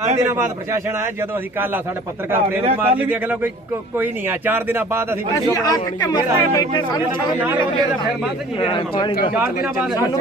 ਚਾਰ ਦਿਨਾਂ ਬਾਅਦ ਪ੍ਰਸ਼ਾਸਨ ਆਇਆ ਜਦੋਂ ਅਸੀਂ ਕੱਲ ਆ ਸਾਡੇ ਪੱਤਰਕਾਰ ਪ੍ਰੇਮ ਕੁਮਾਰ ਜੀ ਦੇਖ ਲਓ ਕੋਈ ਕੋ- ਕੋਈ ਨਹੀਂ ਆ। ਚਾਰ ਦਿਨਾਂ ਬਾਅਦ ਅਸੀਂ ਵੀਡੀਓ ਬਣਾਉਣੀ ਕੇ ਮਸਲੇ ਬੈਠੇ ਸਾਨੂੰ ਫਿਰ ਬਸ ਜੀ ਚਾਰ ਦਿਨਾਂ ਬਾਅਦ ਸਾਨੂੰ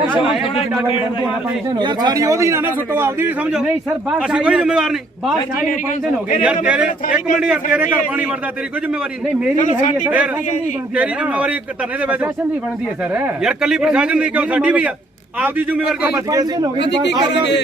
ਯਾਰ ਸਾਰੀ ਉਹਦੀ ਨਾ ਨਾ ਸੁੱਟੋ ਆਪਦੀ ਵੀ ਸਮਝੋ ਨਹੀਂ ਸਰ ਬਾਹਰ ਅਸੀਂ ਕੋਈ ਜ਼ਿੰਮੇਵਾਰ ਨਹੀਂ। ਬਾਹਰ ਆਏ ਨੂੰ ਪੰਜ ਦਿਨ ਹੋ ਗਏ ਯਾਰ ਤੇਰੇ ਇੱਕ ਮਿੰਟ ਯਾਰ ਤੇਰੇ ਘਰ ਪਾਣੀ ਵਰਦਾ ਤੇਰੀ ਕੋਈ ਜ਼ਿੰਮੇਵਾਰੀ ਨਹੀਂ। ਮੇਰੀ ਨਹੀਂ ਹੈਗੀ ਹੈ ਫਿਰ ਸਰ ਪ੍ਰਸ਼ਾਸਨ ਦੀ ਬਣਦੀ ਤੇਰੀ ਜ਼ਿੰਮੇਵਾਰੀ ਇੱਕ ਧਰਨੇ ਦੇ ਵਿੱਚ ਪ੍ਰਸ਼ਾਸਨ ਦੀ ਬਣਦੀ ਹੈ ਸਰ। ਯਾਰ ਕੱਲੀ ਪ੍ਰਸ਼ਾਸਨ ਨਹੀਂ ਕਿਉਂ ਸਾਡੀ ਵੀ ਆ? ਆਪਦੀ ਜ਼ਿੰਮੇਵਾਰੀ ਕਿਉਂ ਬਚ ਗਏ ਸੀ। ਅਸੀਂ ਕੀ ਕਰਾਂਗੇ?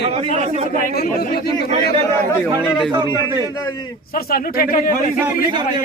ਸਰ ਸਾਨੂੰ ਠੇਕਾ ਖਾਲੀ ਸਾਹਿਬ ਨਹੀਂ ਕਰਦੇ।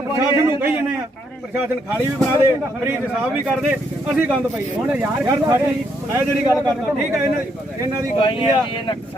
ਪ੍ਰਸ਼ਾਸਨ ਨੂੰ ਕਹੀ ਜਾਂਦੇ ਆ ਪ੍ਰਸ਼ਾਸਨ ਖਾਲੀ ਵੀ ਬਣਾ ਦੇ ਫਰੀਦ ਸਾਹਿਬ ਵੀ ਕਰਦੇ। ਅਸੀਂ ਗੰਦ ਪਈਏ ਹੁਣ ਯਾਰ ਯਾਰ ਸਾਡੀ ਇਹ ਜਿਹੜੀ ਗੱਲ ਕਰਦਾ ਠੀਕ ਹੈ ਇਹਨਾਂ ਇਹਨਾਂ ਦੀ ਗਲਤੀ ਆ।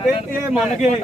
ਇਹ ਇਹ ਮੰਨ ਗਏ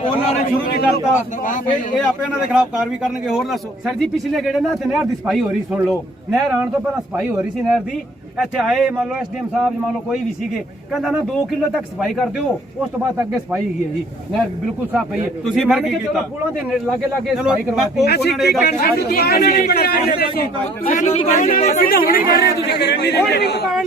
ਉਹਨਾਂ ਨੇ ਸ਼ੁਰੂ ਵੀ ਕਰਤਾ। ਇਹ ਆਪੇ ਇਹਨਾਂ ਦੇ ਖਿਲਾਫ ਕਾਰਵਾਈ ਕਰਨਗੇ ਹੋਰ ਦੱਸੋ। ਸਰ ਜੀ ਪਿਛਲੇ ਗੇੜੇ ਨਾ ਤੇ ਨਹਿਰ ਦੀ ਸਫ਼ਾਈ ਹੋ ਰਹੀ ਸੁਣ ਲਓ। ਨਹਿਰ ਆਉਣ ਤੋਂ ਪਹਿਲਾਂ ਸਫ਼ਾਈ ਹੋ ਰਹੀ ਸੀ ਨਹਿਰ ਦੀ। ਇੱਥੇ ਆਏ ਮੰਨ ਲਓ ਐਸਡੀਐਮ ਸਾਹਿਬ ਮੰਨ ਲਓ ਕੋਈ ਵੀ ਸੀਗੇ ਕਹਿੰਦਾ ਨਾ 2 ਕਿਲੋ ਤੱਕ ਸਫ਼ਾਈ ਕਰ ਦਿਓ ਉਸ ਤੋਂ ਬਾਅਦ ਅੱਗੇ ਸਫ਼ਾਈ ਹੈਗੀ ਹੈ ਜੀ। ਨਹਿਰ ਬਿਲਕੁਲ ਸਾਫ਼ ਪਈ ਹੈ। ਤੁਸੀਂ ਫਿਰ ਕੀ ਕੀਤਾ? ਪੁਲਾਂ ਦੇ ਲਾਗੇ ਲਾਗੇ ਸਫ਼ਾਈ ਕਰਵਾਤੀ ਅਸੀਂ ਕੀ ਕਰ ਸਾਨੂੰ ਕੀ ਕਰਨਾ? ਨਹੀਂ ਬਣਿਆ ਸਾਨੂੰ ਕੀ ਕਰਨਾ ਅਸੀਂ ਤਾਂ ਹੁਣੇ ਕਰ ਰਹੇ ਤੁਸੀਂ ਕਰਨ ਨਹੀਂ ਦੁਕਾਨ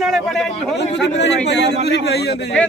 ਵਾਲੇ ਬੜੇ ਜੀ ਹੁਣ ਤੁਸੀਂ ਬਣਾਈ ਤੁਸੀਂ ਬਣਾਈ ਜਾਂਦੇ ਇਹ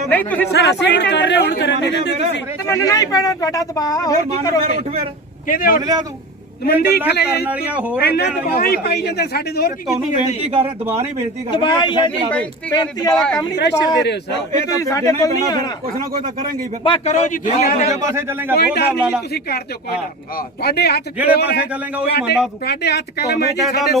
ਨਹੀਂ ਤੁਸੀਂ ਸਰ ਅਸੀਂ ਕਰ ਰਹੇ ਹੁਣ ਕਰਨ ਨਹੀਂ ਦਿੰਦੇ ਤੁਸੀਂ ਤੇ ਮੰਨਣਾ ਹੀ ਪੈਣਾ ਤੁਹਾਡਾ ਦਬਾਅ। ਹੋਰ ਕੀ ਕਰੋਗੇ? ਉੱਠ ਫਿਰ। ਕਿਹਦੇ ਉੱਠ ਲਿਆ ਤੂੰ? ਮੰਡੀ ਖਲੇ ਇੰਨਾ ਦਬਾਅ ਹੀ ਪਾਈ ਜਾਂਦੇ ਸਾਡੇ ਤੋਂ ਹੋਰ ਕੀ ਤੁਹਾਨੂੰ ਬੇਨਤੀ ਕਰ ਰਿਹਾ ਦਬਾਅ ਨਹੀਂ ਬੇਨਤੀ ਕਰ ਦਬਾਅ ਹੀ ਹੈ ਜੀ ਬੇਨਤੀ ਵਾਲਾ ਕੰਮ ਨਹੀਂ ਪ੍ਰੈਸ਼ਰ ਦੇ ਰਹੇ ਹੋ ਸਰ। ਇਹ ਤੁਸੀਂ ਸਾਡੇ ਕੋਲ ਨਹੀਂ ਆਣਾ ਕੁਛ ਨਾ ਕੋਈ ਤਾਂ ਕਰਾਂਗੇ ਫਿਰ। ਬਾ ਕਰੋ ਜੀ ਤੁਸੀਂ ਦੂਜੇ ਪਾਸੇ ਚੱਲੇਗਾ ਕੋਈ ਡਰ ਨਹੀਂ ਤੁਸੀਂ ਕਰ ਦਿਓ ਕੋਈ ਡਰ ਨਹੀਂ। ਤੁਹਾਡੇ ਹੱਥ ਜਿਹੜੇ ਪਾਸੇ ਹੈ, ਚੱਲੇਗਾ ਉਹੀ ਮੰਨ ਲਾ ਤੂੰ। ਤੁਹਾਡੇ ਹੱਥ ਕਲਮ ਹੈ ਜੀ ਸਾਡੇ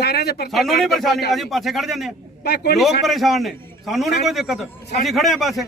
ਸਾਰਿਆਂ ਦੇ ਪਰਚੇ ਸਾਨੂੰ ਨਹੀਂ ਪਰੇਸ਼ਾਨੀ ਅਸੀਂ ਪਾਸੇ ਖੜ ਕੋਈ ਨਹੀਂ ਲੋਕ ਪਰੇਸ਼ਾਨ ਨੇ। ਸਾਨੂੰ ਨਹੀਂ ਕੋਈ ਦਿੱਕਤ। ਅਸੀਂ ਖੜੇ ਆ ਪਾਸੇ।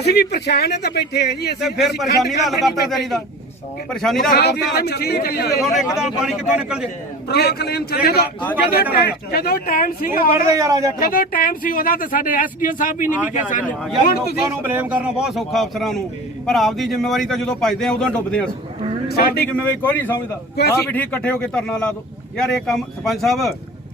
ਅਸੀਂ ਵੀ ਪਰੇਸ਼ਾਨ ਹੈ ਤਾਂ ਬੈਠੇ ਆ ਜੀ ਤੇ ਅਸੀਂ ਫਿਰ ਪਰੇਸ਼ਾਨੀ ਦਾ ਹੱਲ ਕਰਤਾ ਤੇਰੀ ਦਾ। ਪਰੇਸ਼ਾਨੀ ਦਾ ਹੱਲ ਹਾਂ, ਕਰਤਾ। ਮਸ਼ੀਨ ਚੱਲੀ ਹੈ। ਹੁਣ ਇੱਕਦਮ ਪਾਣੀ ਕਿੱਥੋਂ ਨਿਕਲ ਜੇ? ਪ੍ਰੋਕਲੇਮ ਚੱਲੇਗਾ ਜਦੋਂ ਟਾਈਮ- ਜਦੋਂ ਟਾਈਮ ਸੀ ਤੂੰ ਵੜਦੇ ਯਾਰ ਆ ਜਾ ਕੇ। ਜਦੋਂ ਟਾਈਮ ਸੀ ਉਹਦਾ ਤਾਂ ਸਾਡੇ ਐਸਡੀਓ ਸਾਹਿਬ ਵੀ ਨਹੀਂ ਵਿਖੇ ਸਾਨੂੰ। ਯਾਰ ਹੁਣ ਤੁਸੀਂ ਨੂੰ ਬਲੇਮ ਕਰਨਾ ਬਹੁਤ ਸੌਖਾ ਅਫਸਰਾਂ ਨੂੰ। ਪਰ ਆਪਦੀ ਜ਼ਿੰਮੇਵਾਰੀ ਤਾਂ ਜਦੋਂ ਭਜਦੇ ਆ ਉਦੋਂ ਡੁੱਬਦੇ ਆ ਅਸੀਂ। ਸਾਡੀ ਜ਼ਿੰਮੇਵਾਰੀ ਕੋਈ ਨਹੀਂ ਸਮਝਦਾ। ਆਪ ਵੀ ਠੀਕ ਇਕੱਠੇ ਹੋ ਕੇ ਧਰਨਾ ਲਾ ਦਿਓ। ਯਾਰ ਇਹ ਕੰਮ ਸਰਪੰਚ ਸਾਹਿਬ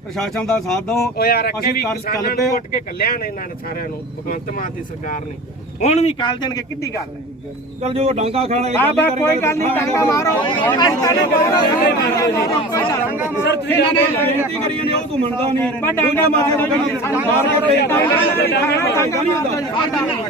ਪ੍ਰਸ਼ਾਸਨ ਦਾ ਸਾਥ ਦਿਓ। ਉਹ ਯਾਰ ਅੱਗੇ ਵੀ ਕਿਸਾਨਾਂ ਨੂੰ ਉੱਠ ਕੇ ਕੱਲਿਆ ਨੇ ਇਹਨਾਂ ਨੇ ਸਾਰਿਆਂ ਨੂੰ ਭਗਵੰਤ ਮਾਨ ਦੀ ਸਰਕਾਰ ਨੇ। ਹੁਣ ਵੀ ਕਾਲ ਦੇਣਗੇ ਕਿੱਡੀ ਗੱਲ ਹੈ? ਚਲ ਜੋ ਡਾਂਗਾ ਖਾਣਾ ਇਹ ਆ ਬਾ ਗੱਲ ਕੋਈ ਗੱਲ ਨਹੀਂ। ਡਾਂਗਾ ਮਾਰੋ ਅੱਜ ਤੁਹਾਡੇ ਸਰ ਤੁਸੀਂ ਨੇ ਬੇਨਤੀ ਕਰੀ ਜਾਂਦੇ ਉਹ ਤੂੰ ਮੰਨਦਾ ਨਹੀਂ। ਤੋਂ ਕਹਿੰਦਾ ਮਾਰ। ਕੇ ਤੇ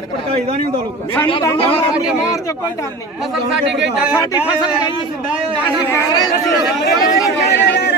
ਭਟਕਾਈ ਦਾ ਨਹੀਂ ਹੁੰਦਾ। ਲੋਕਾਂ ਸਾਨੂੰ ਡਾਂਗਾ ਮਾਰ ਮਾਰ। ਦਿਓ ਕੋਈ ਡਰ ਨਹੀਂ ਫਸਲ ਸਾਡੀ ਗਈ ਸਾਡੀ ਫਸਲ ਗਈ ਕਹਿ ਰਹੇ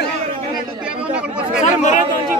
ਸਰ ਮਰੇ ਤਾਂ ਜੀ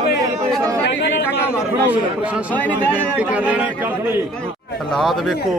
ਹਾਲਾਤ ਵੇਖੋ,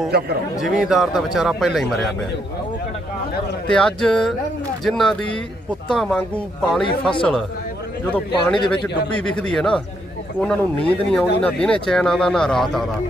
ਜ਼ਿਮੀਂਦਾਰ ਦਾ ਵਿਚਾਰਾ ਪਹਿਲਾਂ ਹੀ ਮਰਿਆ ਪਿਆ। ਤੇ ਅੱਜ ਜਿਨ੍ਹਾਂ ਦੀ ਪੁੱਤਾਂ ਵਾਂਗੂ ਪਾਲੀ ਫਸਲ, ਜਦੋਂ ਪਾਣੀ ਦੇ ਵਿੱਚ ਡੁੱਬੀ ਵਿਖਦੀ ਹੈ ਨਾ, ਉਹਨਾਂ ਨੂੰ ਨੀਂਦ ਨਹੀਂ ਆਉਂਦੀ, ਨਾ ਦਿਨੇ ਚੈਨ ਆਉਂਦਾ, ਨਾ ਰਾਤ ਆਉਂਦਾ।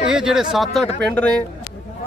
ਇਹ ਜਿਹੜੇ 7-8 ਪਿੰਡ ਨੇ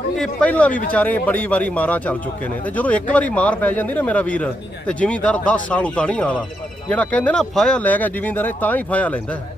ਇਹ ਪਹਿਲਾਂ ਵੀ ਵਿਚਾਰੇ ਬੜੀ ਵਾਰੀ ਮਾਰਾਂ ਚੱਲ ਚੁੱਕੇ ਨੇ ਤੇ ਜਦੋਂ ਇੱਕ ਵਾਰੀ ਮਾਰ ਪੈ ਜਾਂਦੀ ਨਾ ਮੇਰਾ ਵੀਰ, ਤੇ ਜ਼ਿਮੀਂਦਾਰ 10 ਸਾਲ ਉਤਾਂ ਨਹੀਂ ਆਲਾ ਜਿਹੜਾ ਕਹਿੰਦੇ ਨਾ ਫਾਇਆ ਲੈ ਗਿਆ ਜ਼ਿਮੀਂਦਾਰ, ਇਹ ਤਾਂ ਹੀ ਫਾਇਆ ਲੈਂਦਾ ਹੈ।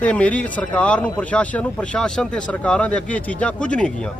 ਤੇ ਮੇਰੀ ਸਰਕਾਰ ਨੂੰ, ਪ੍ਰਸ਼ਾਸਨ ਨੂੰ, ਪ੍ਰਸ਼ਾਸਨ ਤੇ ਸਰਕਾਰਾਂ ਦੇ ਅੱਗੇ ਇਹ ਚੀਜ਼ਾਂ ਕੁਝ ਨਹੀਂ ਗਈਆਂ।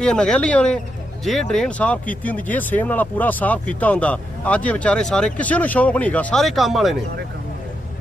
ਇਹ ਨਗਹਿਲੀਆਂ ਨੇ, ਜੇ ਡਰੇਨ ਸਾਫ਼ ਕੀਤੀ ਹੁੰਦੀ, ਜੇ ਸੇਮ ਨਾਲਾ ਪੂਰਾ ਸਾਫ਼ ਕੀਤਾ ਹੁੰਦਾ, ਅੱਜ ਇਹ ਵਿਚਾਰੇ ਸਾਰੇ ਕਿਸੇ ਨੂੰ ਸ਼ੌਂਕ ਨਹੀਂਗਾ ਸਾਰੇ ਕੰਮ ਵਾਲੇ ਨੇ।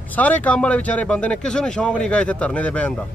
ਸਾਰੇ ਕੰਮ ਵਾਲੇ ਵਿਚਾਰੇ ਬੰਦੇ ਨੇ, ਕਿਸੇ ਨੂੰ ਸ਼ੌਂਕ ਨਹੀਂਗਾ ਇੱਥੇ ਧਰਨੇ ਦੇ ਬਹਿਣ ਦਾ।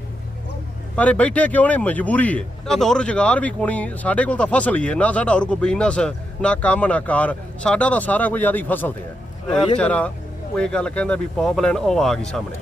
ਪਰ ਇਹ ਬੈਠੇ ਕਿਉਂ ਨੇ? ਮਜਬੂਰੀ ਹੈ। ਸਾਡਾ ਹੋਰ ਰੁਜ਼ਗਾਰ ਵੀ ਕੋਣੀ ਸਾਡੇ ਕੋਲ ਤਾਂ ਫਸਲ ਹੀ ਹੈ। ਨਾ ਸਾਡਾ ਹੋਰ ਕੋਈ ਬਿਜ਼ਨਸ ਨਾ ਕੰਮ ਨਾ ਕਾਰ। ਸਾਡਾ ਤਾਂ ਸਾਰਾ ਕੁਝ ਆਦੀ ਫਸਲ ਤੇ ਹੈ। ਇਹ ਵਿਚਾਰਾ ਉਹ ਇਹ ਗੱਲ ਕਹਿੰਦਾ ਵੀ ਪੌਪਲਾਈਨ ਉਹ ਆ ਗਈ ਸਾਹਮਣੇ।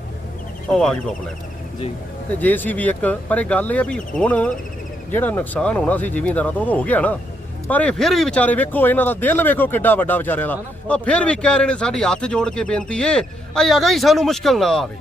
ਉਹ ਆ ਗਈ ਪੌਪਲਾਈਨ ਜੀ। ਤੇ ਜੇਸੀਬੀ ਇੱਕ ਪਰ ਇਹ ਗੱਲ ਇਹ ਆ ਵੀ ਹੁਣ ਜਿਹੜਾ ਨੁਕਸਾਨ ਹੋਣਾ ਸੀ ਜ਼ਿਮੀਂਦਾਰਾਂ ਤੋਂ ਉਹ ਹੋ ਗਿਆ ਨਾ। ਪਰ ਇਹ ਫਿਰ ਵੀ ਵਿਚਾਰੇ ਵੇਖੋ ਇਹਨਾਂ ਦਾ ਦਿਲ ਵੇਖੋ ਕਿੱਡਾ ਵੱਡਾ ਵਿਚਾਰਿਆਂ ਦਾ। ਉਹ ਫਿਰ ਵੀ ਕਹਿ ਰਹੇ ਨੇ ਸਾਡੀ ਹੱਥ ਜੋੜ ਕੇ ਬੇਨਤੀ ਏ ਆ ਅਗਾ ਹੀ ਸਾਨੂੰ ਮੁਸ਼ਕਲ ਨਾ ਆਵੇ।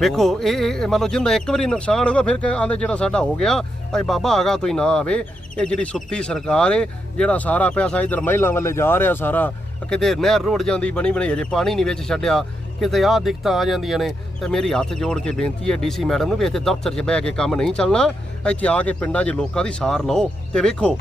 ਵੇਖੋ, ਇਹ ਇਹ ਮੰਨ ਲਓ ਜਿੰਦਾ ਇੱਕ ਵਾਰੀ ਨੁਕਸਾਨ ਹੋਗਾ ਫਿਰ ਆਂਦੇ ਜਿਹੜਾ ਸਾਡਾ ਹੋ ਗਿਆ ਅਏ ਬਾਬਾ ਆਗਾ ਤੁਸੀਂ ਨਾ ਆਵੇ। ਇਹ ਜਿਹੜੀ ਸੁੱਤੀ ਸਰਕਾਰ ਏ, ਜਿਹੜਾ ਸਾਰਾ ਪੈਸਾ ਇਧਰ ਮਹਿਲਾਂ ਵੱਲੇ ਜਾ ਰਿਹਾ ਸਾਰਾ, ਕਿਤੇ ਨਹਿਰ ਰੋੜ ਜਾਂਦੀ, ਬਣੀ ਬਣੀ ਅਜੇ ਪਾਣੀ ਨਹੀਂ ਵਿੱਚ ਛੱਡਿਆ, ਕਿਤੇ ਆਹ ਦਿੱਕਤਾਂ ਆ ਜਾਂਦੀਆਂ ਨੇ, ਤੇ ਮੇਰੀ ਹੱਥ ਜੋੜ ਕੇ ਬੇਨਤੀ ਹੈ, ਡੀਸੀ ਮੈਡਮ ਨੂੰ ਵੀ ਇੱਥੇ ਦਫ਼ਤਰ 'ਚ ਬਹਿ ਕੇ ਕੰਮ ਨਹੀਂ ਚੱਲਣਾ, ਇੱਥੇ ਆ ਕੇ ਪਿੰਡਾਂ 'ਚ ਲੋਕਾਂ ਦੀ ਸਾਰ ਲਓ। ਤੇ ਵੇਖੋ,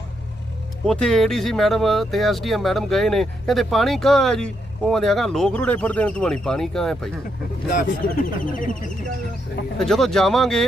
ਉਥੇ ਏਡੀਸੀ ਮੈਡਮ ਤੇ ਐਸਡੀਐਮ ਮੈਡਮ ਗਏ ਨੇ, ਕਹਿੰਦੇ ਪਾਣੀ ਕਹਾਂ ਹੈ ਜੀ? ਉਹ ਆਂਦੇ ਆਗਾ ਲੋਕ ਰੁੜੇ ਫਿਰਦੇ ਨੇ, ਤੂੰ ਨਹੀਂ ਪਾਣੀ ਕਾਂ ਹੈ ਭਾਈ? ਤੇ ਜਦੋਂ ਜਾਵਾਂਗੇ,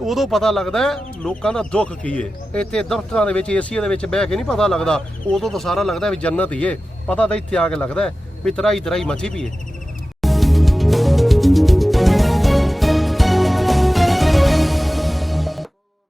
ਉਦੋਂ ਪਤਾ ਲੱਗਦਾ ਲੋਕਾਂ ਦਾ ਦੁੱਖ ਕੀ ਹੈ ਇੱਥੇ ਦਫ਼ਤਰਾਂ ਦੇ ਵਿੱਚ ਏਸੀ ਦੇ ਵਿੱਚ ਬਹਿ ਕੇ ਨਹੀਂ ਪਤਾ ਲੱਗਦਾ। ਉਦੋਂ ਤਾਂ ਸਾਰਾ ਲੱਗਦਾ ਵੀ ਜੰਨਤ ਹੀ ਹੈ ਪਤਾ ਤਾਂ ਇੱਥੇ ਆ ਕੇ ਲੱਗਦਾ ਵੀ ਤਰਾਈ ਤਰਾਈ ਮੱਚੀ ਵੀ ਹੈ